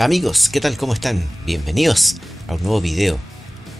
Amigos, ¿qué tal? ¿Cómo están? Bienvenidos a un nuevo video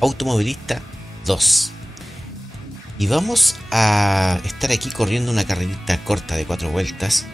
Automovilista 2 Y vamos a estar aquí corriendo una carrerita corta de cuatro vueltas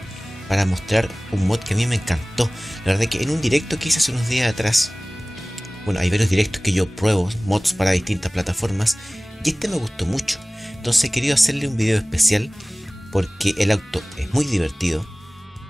Para mostrar un mod que a mí me encantó La verdad que en un directo que hice hace unos días atrás Bueno, hay varios directos que yo pruebo Mods para distintas plataformas Y este me gustó mucho Entonces he querido hacerle un video especial Porque el auto es muy divertido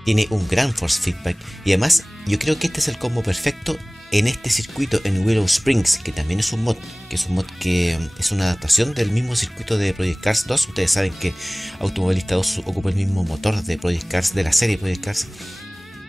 tiene un gran force feedback y además yo creo que este es el combo perfecto en este circuito en Willow Springs, que también es un mod, que es mm, una adaptación del mismo circuito de Project Cars 2. Ustedes saben que Automovilista 2 ocupa el mismo motor de Project Cars, de la serie Project Cars.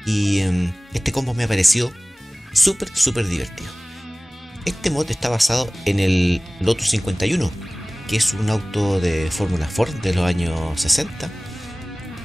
Y mm, este combo me ha parecido súper, súper divertido. Este mod está basado en el Lotus 51, que es un auto de Fórmula Ford de los años 60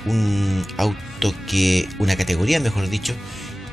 un auto que, una categoría mejor dicho,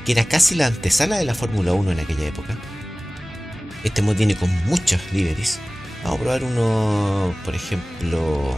que era casi la antesala de la Fórmula 1 en aquella época. Este mod viene con muchas liveries. Vamos a probar uno, por ejemplo,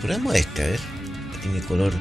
probamos este, a ver, tiene color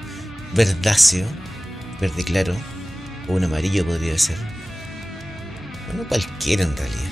verdáceo, verde claro, o un amarillo podría ser. Bueno, cualquiera en realidad.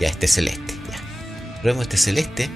Ya, este celeste, ya. Probemos este celeste.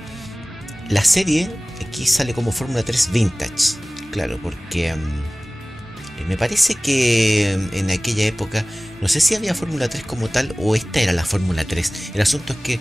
La serie aquí sale como Fórmula 3 Vintage claro, porque mm, me parece que mm, en aquella época, no sé si había Fórmula 3 como tal o esta era la Fórmula 3. El asunto es que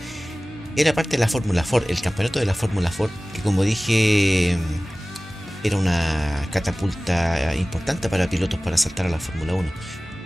era parte de la Fórmula Ford, el campeonato de la Fórmula Ford, que como dije mm, era una catapulta importante para pilotos para saltar a la Fórmula 1.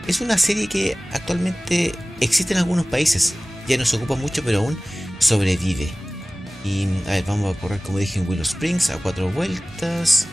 Es una serie que actualmente existe en algunos países, ya no se ocupa mucho, pero aún sobrevive. Y a ver, vamos a correr como dije en Willow Springs a cuatro vueltas.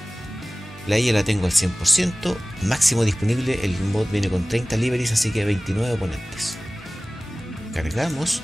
La IA la tengo al 100%, máximo disponible, el mod viene con 30 liveries, así que 29 oponentes. Cargamos.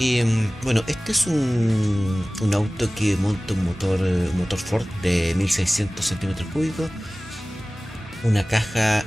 Y em, bueno, este es un, auto que monta un motor, motor Ford de 1600 centímetros cúbicos. Una caja...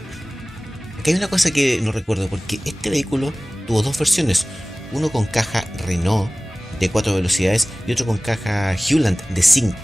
Aquí hay una cosa que no recuerdo, porque este vehículo tuvo dos versiones. Uno con caja Renault de 4 velocidades y otro con caja Hewland de 5.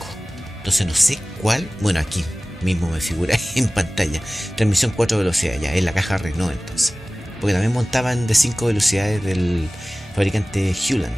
Entonces no sé cuál... Bueno, aquí mismo me figura en pantalla. Transmisión 4 velocidades, ya, en la caja Renault entonces. Porque también montaban de 5 velocidades del fabricante Hewland.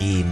Y,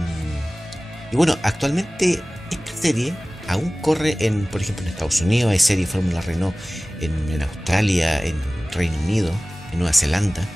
bueno, actualmente esta serie aún corre en, por ejemplo, en Estados Unidos, hay serie Fórmula Renault en, Australia, en Reino Unido, en Nueva Zelanda.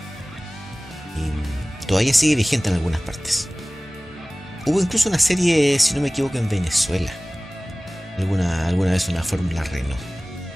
Y todavía sigue vigente en algunas partes. Hubo incluso una serie, si no me equivoco, en Venezuela alguna, alguna vez una Fórmula Renault.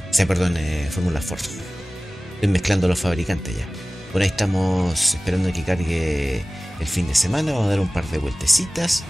O sea, perdón, eh, Fórmula Ford. Estoy mezclando los fabricantes ya. Por ahí estamos esperando que cargue el fin de semana. Vamos a dar un par de vueltecitas.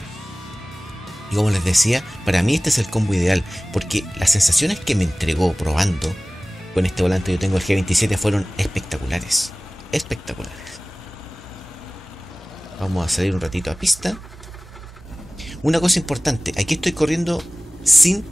Y como les decía, para mí este es el combo ideal. Porque las sensaciones que me entregó probando con este volante yo tengo el G27 fueron espectaculares. Espectaculares. Vamos a salir un ratito a pista. Una cosa importante, aquí estoy corriendo sin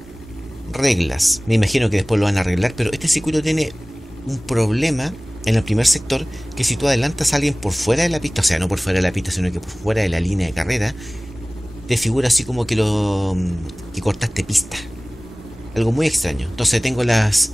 reglas. Me imagino que después lo van a arreglar, pero este circuito tiene un problema en el primer sector que si tú adelantas a alguien por fuera de la pista, o sea, no por fuera de la pista, sino que por fuera de la línea de carrera, te figura así como que lo mm, que cortaste pista. Algo muy extraño. Entonces tengo las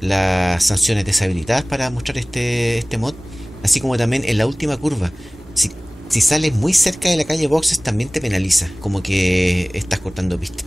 las sanciones deshabilitadas para mostrar este, este mod, así como también en la última curva. Si, si sales muy cerca de la calle Boxes también te penaliza, como que estás cortando pista.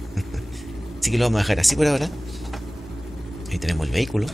Así que lo vamos a dejar así por ahora. Ahí tenemos el vehículo.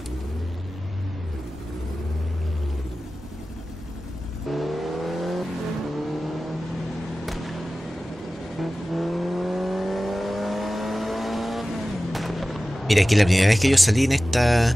Mira, aquí la primera vez que yo salí en esta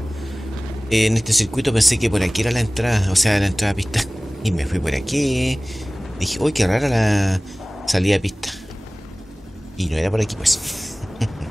en este circuito pensé que por aquí era la entrada, o sea, la entrada a pista. Y me fui por aquí. Dije, uy, qué rara la salida a pista. Y no era por aquí, pues.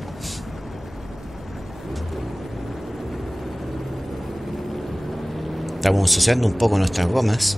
Estamos asociando un poco nuestras gomas,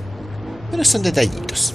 pero son detallitos.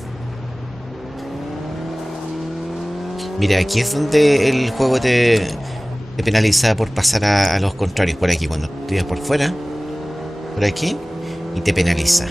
Mira, aquí es donde el juego te, penaliza por pasar a, los contrarios. Por aquí, cuando tiras por fuera, por aquí, y te penaliza.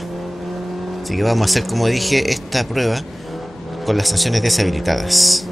Así que vamos a hacer, como dije, esta prueba con las sanciones deshabilitadas.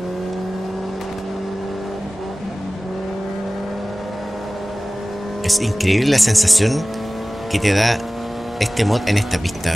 Es increíble la sensación que te da este mod en esta pista.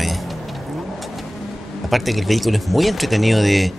Aparte que el vehículo es muy entretenido de,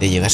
de llevar.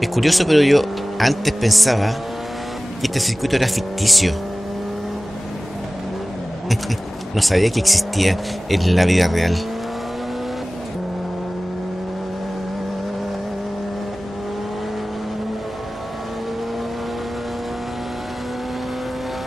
Es curioso, pero yo antes pensaba que este circuito era ficticio. no sabía que existía en la vida real.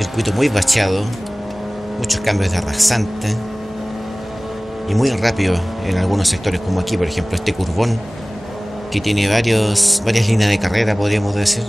Circuito muy bacheado, muchos cambios de rasante y muy rápido en algunos sectores como aquí, por ejemplo, este curvón que tiene varios, varias líneas de carrera, podríamos decir.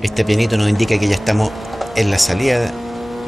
Este pianito nos indica que ya estamos en la salida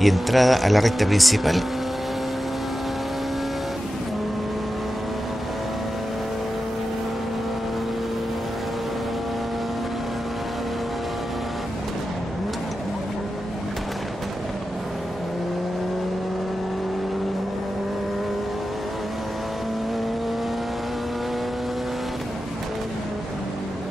y entrada a la recta principal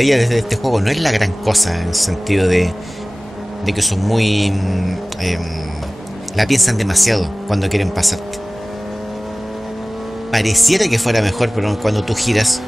IA desde este juego no es la gran cosa en el sentido de, de que son muy... Mm, em, la piensan demasiado cuando quieren pasarte. Pareciera que fuera mejor, pero cuando tú giras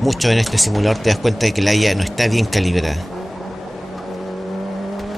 mucho en este simulador te das cuenta de que la IA no está bien calibrada.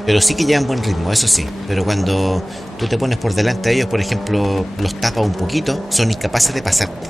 Pero sí que llevan buen ritmo, eso sí. Pero cuando tú te pones por delante de ellos, por ejemplo, los tapas un poquito, son incapaces de pasarte.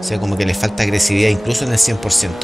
O sea, como que les falta agresividad incluso en el 100%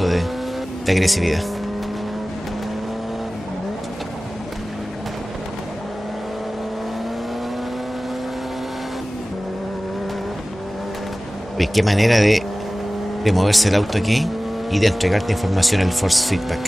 de, de agresividad. Uy, qué manera de, de moverse el auto aquí y de entregarte información el force feedback.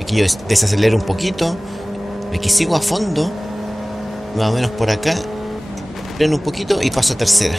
Aquí yo desacelero un poquito. Aquí sigo a fondo más o menos por acá, freno un poquito y paso a tercera.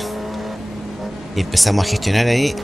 Y empezamos a gestionar ahí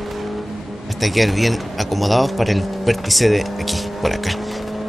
hasta quedar bien acomodados para el vértice de aquí, por acá.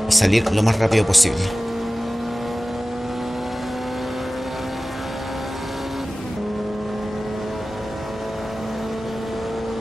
Y salir lo más rápido posible.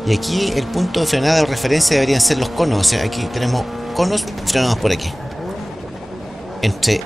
Y aquí el punto de frenada o referencia deberían ser los conos. O sea, aquí tenemos conos frenados por aquí. Entre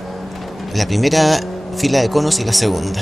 la primera fila de conos y la segunda.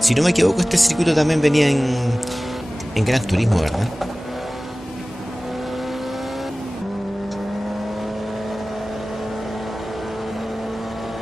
Si no me equivoco, este circuito también venía en, en Gran Turismo, ¿verdad?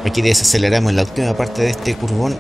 Aquí desaceleramos en la última parte de este curvón.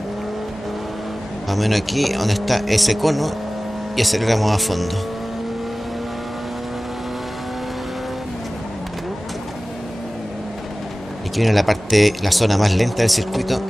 Más menos aquí, donde está ese cono. Y aceleramos a fondo. Aquí viene la parte, la zona más lenta del circuito.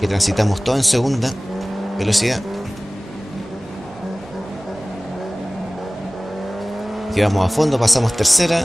Que transitamos todo en segunda velocidad. Aquí vamos a fondo, pasamos tercera.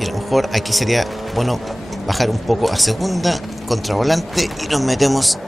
Y a lo mejor aquí sería bueno bajar un poco a segunda, contra volante y nos metemos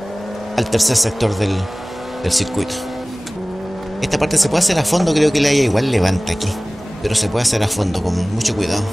al tercer sector del, circuito. Esta parte se puede hacer a fondo, creo que la haya igual levanta aquí. Pero se puede hacer a fondo, con mucho cuidado.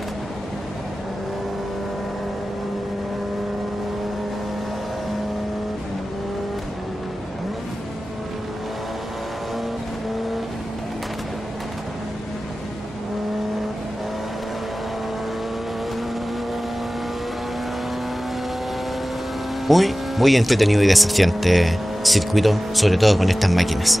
Muy, muy entretenido y desafiante circuito, sobre todo con estas máquinas.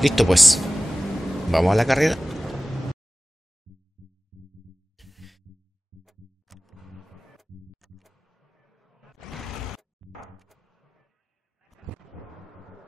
Listo pues, vamos a la carrera.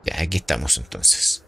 Ya, aquí estamos entonces.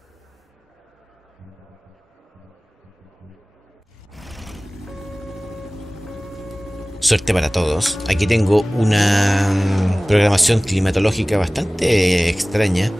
Suerte para todos. Aquí tengo una programación climatológica bastante extraña.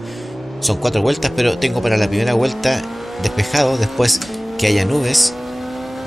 Son cuatro vueltas, pero tengo para la primera vuelta despejado, después que haya nubes,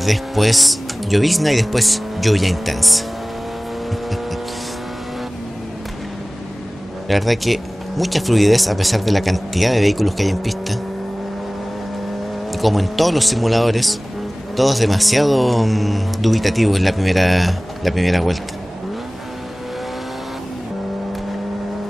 después llovizna y después lluvia intensa. la verdad que mucha fluidez a pesar de la cantidad de vehículos que hay en pista. Y como en todos los simuladores, todos demasiado mm, dubitativos en la primera, la primera vuelta.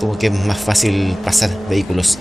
Como que es más fácil pasar vehículos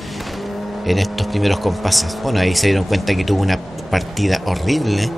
en estos primeros compases. Bueno, ahí se dieron cuenta que tuvo una partida horrible.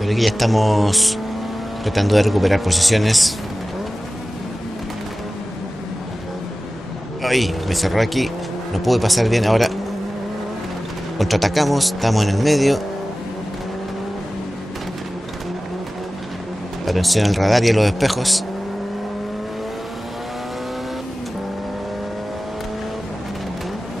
Pero aquí ya estamos tratando de recuperar posiciones. Ay, me cerró aquí. No pude pasar bien. Ahora contraatacamos. Estamos en el medio. Atención al radar y a los espejos.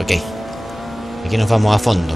Ok. Aquí nos vamos a fondo.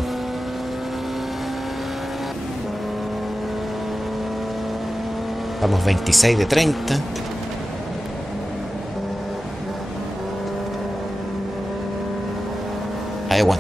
Vamos 26 de 30.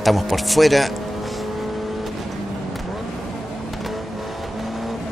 Aguantamos por fuera.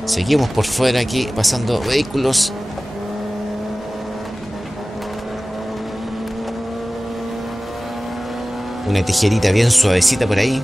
Seguimos por fuera aquí pasando vehículos. Una tijerita bien suavecita por ahí.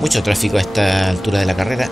Mucho tráfico a esta altura de la carrera.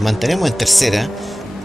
Mantenemos en tercera.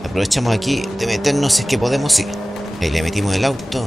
Aprovechamos aquí de meternos si es que podemos ir. Ahí le metimos el auto.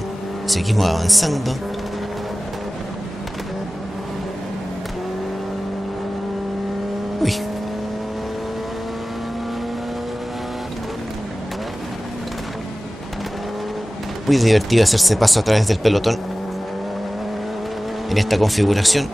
Seguimos avanzando. Uy. Muy divertido hacerse paso a través del pelotón en esta configuración.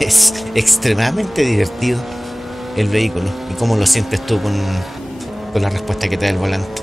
Es extremadamente divertido el vehículo. ¿Y cómo lo sientes tú con, con la respuesta que te da el volante?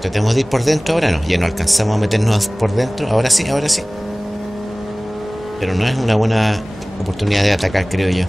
Tratemos de ir por dentro ahora, no, ya no alcanzamos a meternos por dentro, ahora sí, ahora sí. Pero no es una buena oportunidad de atacar, creo yo.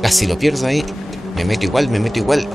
Casi lo pierdo ahí. Me meto igual, me meto igual.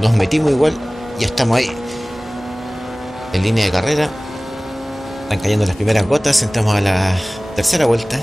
Nos metimos igual. Ya estamos ahí. En línea de carrera. Están cayendo las primeras gotas. Entramos a la tercera vuelta.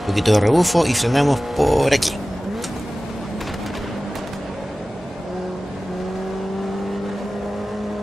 Un poquito de rebufo y frenamos por aquí.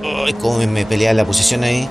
Ay, cómo me pelea la posición ahí.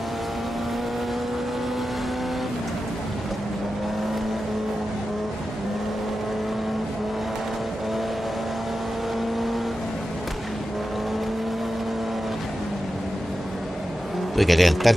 Tuve que levantar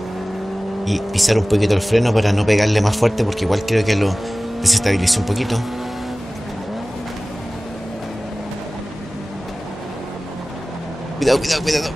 y pisar un poquito el freno para no pegarle más fuerte porque igual creo que lo desestabilizó un poquito. Cuidado, cuidado, cuidado.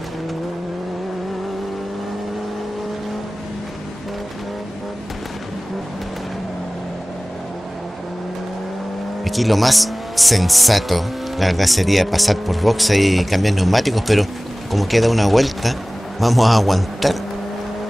Aquí lo más sensato, la verdad, sería pasar por boxa y cambiar neumáticos, pero como queda una vuelta, vamos a aguantar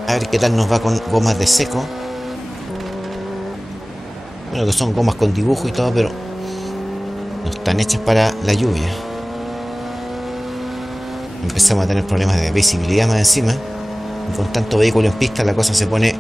a ver qué tal nos va con gomas de seco. Bueno, que son gomas con dibujo y todo, pero no están hechas para la lluvia. Empezamos a tener problemas de visibilidad más encima. Y con tanto vehículo en pista la cosa se pone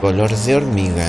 color de hormiga.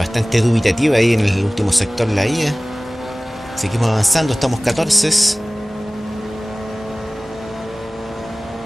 Bastante dubitativa ahí en el último sector la IA. Seguimos avanzando, estamos 14.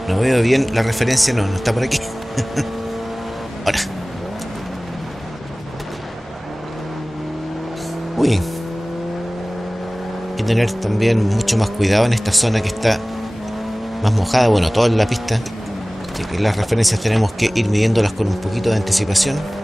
No veo bien la referencia, no, no está por aquí. Ahora. Uy. Hay que tener también mucho más cuidado en esta zona que está más mojada. Bueno, toda la pista. Así que las referencias tenemos que ir midiéndolas con un poquito de anticipación.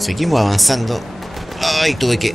Seguimos avanzando. Ay, tuve que...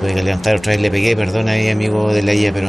Tuve que levantar otra vez, le pegué, perdona ahí amigo de la IA, pero...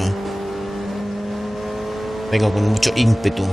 Vengo con mucho ímpetu.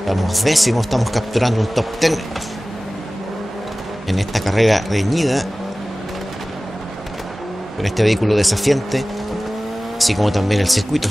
Estamos décimos, estamos capturando un top 10 en esta carrera reñida con este vehículo desafiante, así como también el circuito.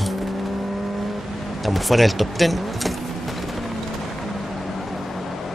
Estamos fuera del top 10.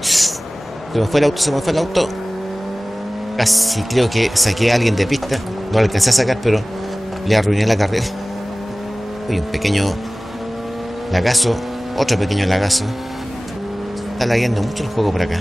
Se me fue el auto, se me fue el auto. Casi creo que saqué a alguien de pista. No lo alcancé a sacar, pero le arruiné la carrera. Uy, un pequeño lagazo. Otro pequeño lagazo. Está lagueando mucho el juego por acá.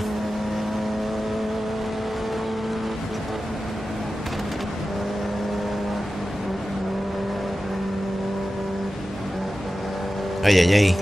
Ay, ay, ay.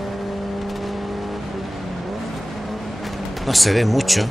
No se ve mucho.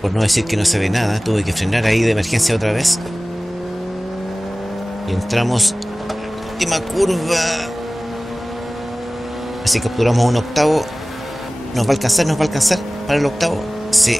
Por no decir que no se ve nada. Tuve que frenar ahí de emergencia otra vez. Y entramos última curva. Así capturamos un octavo. ¿Nos va a alcanzar? ¿Nos va a alcanzar para el octavo? Sí.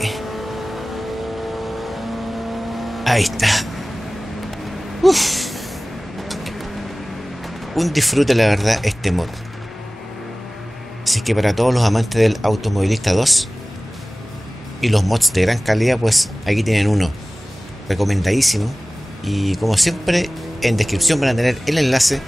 Ahí está. Uf. Un disfrute, la verdad, este mod. Así que para todos los amantes del Automovilista 2 y los mods de gran calidad, pues aquí tienen uno. Recomendadísimo. Y como siempre, en descripción van a tener el enlace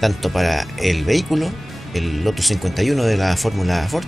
tanto para el vehículo, el Lotus 51 de la Fórmula Ford,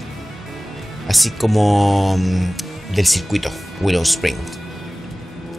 así como mm, del circuito Willow Spring.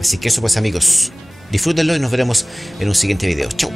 Así que eso pues amigos, disfrútenlo y nos veremos en un siguiente video. Chau.